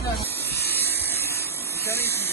Dışarı için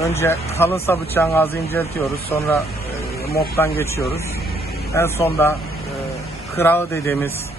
önce kalınsa bıçağın ağzı inceltiyoruz. Sonra e, moptan geçiyoruz. En sonda kırağı dediğimiz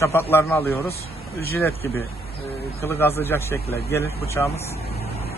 çapaklarını alıyoruz. Jilet gibi e, kılı gazlayacak şekilde gelir bıçağımız.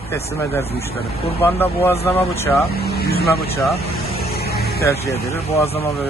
Teslim ederiz müşteri. Kurbanda boğazlama bıçağı, yüzme bıçağı tercih edilir. Boğazlama ve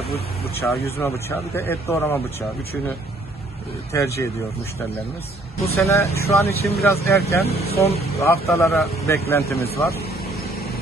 bıçağı, yüzme bıçağı bir de et doğrama bıçağı. Üçünü e, tercih ediyor müşterilerimiz. Bu sene şu an için biraz erken. Son haftalara beklentimiz var.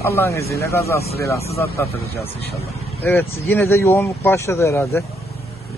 Allah'ın izniyle kazasız belasız atlatacağız inşallah. Evet yine de yoğunluk başladı herhalde.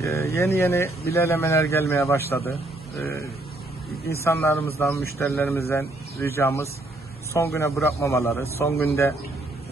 Ee, yeni yeni bilelemeler gelmeye başladı. Ee, insanlarımızdan, müşterilerimizden ricamız son güne bırakmamaları. Son günde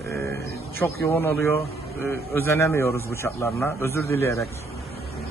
e, çok yoğun oluyor. Ee, özenemiyoruz bıçaklarına. Özür dileyerek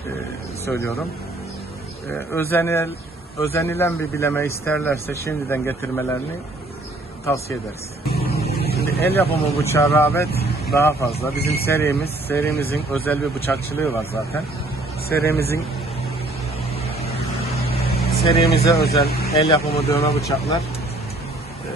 e, söylüyorum. Ee, özenil, özenilen bir bileme isterlerse şimdiden getirmelerini tavsiye ederiz. Şimdi el yapımı bıçağa rağbet daha fazla. Bizim serimiz, serimizin özel bir bıçakçılığı var zaten. Serimizin serimize özel el yapımı dövme bıçaklar e,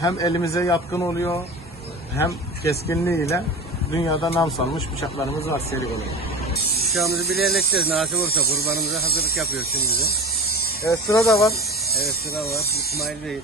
hem elimize yatkın oluyor hem keskinliğiyle dünyada nam salmış bıçaklarımız var seri olarak. Bıçağımızı bileyleşeceğiz. Nasip olursa kurbanımıza hazırlık yapıyoruz şimdi de. Evet sıra da var. Evet sıra var. İsmail Bey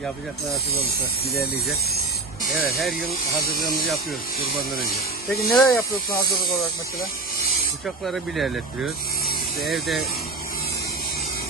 yapacak nasip olursa bileleyecek. Evet her yıl hazırlığımızı yapıyoruz kurbandan önce. Peki neler yapıyorsun hazırlık olarak mesela? Bıçakları bilelettiriyoruz. İşte evde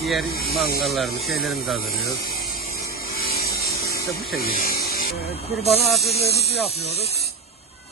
diğer mangallarımız, şeylerimizi hazırlıyoruz. İşte bu şekilde. kurbana hazırlığımızı yapıyoruz.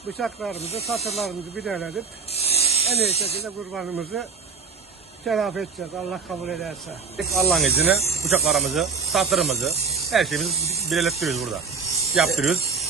Bıçaklarımızı, satırlarımızı bileledip en iyi şekilde kurbanımızı telafi edeceğiz Allah kabul ederse. Allah'ın izniyle bıçaklarımızı, satırımızı, her şeyimizi bilelettiriyoruz burada. Yaptırıyoruz.